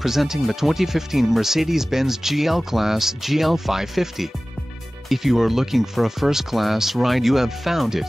presenting the 2015 Mercedes-Benz GL Class GL550. If you are looking for a first-class ride you have found it.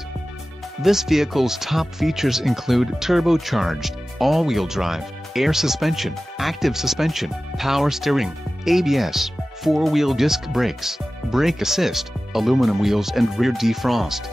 This vehicle's top features include turbocharged, all-wheel drive, air suspension, active suspension, power steering, ABS, four-wheel disc brakes, brake assist, aluminum wheels and rear defrost.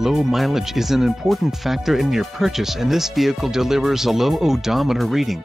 Low mileage is an important factor in your purchase and this vehicle delivers a low odometer reading.